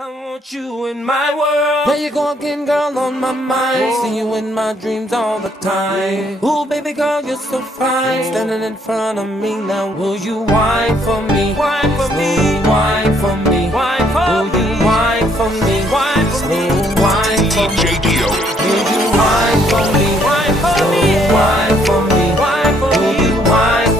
I want you in my world. There you go again, girl, on my mind. See you in my dreams all the time. Ooh, baby girl, you're so fine. Standing in front of me now. Will you whine for me? Whine for me. Whine for me. Whine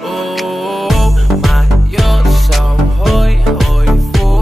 Oh, mayo sa hoy hoy fu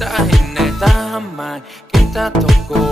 Dahil na taman kita toko